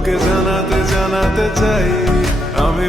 তোকে জানাতে জানাতে চাই। আমি